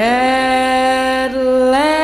At last,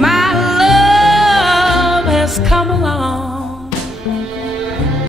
my love has come along.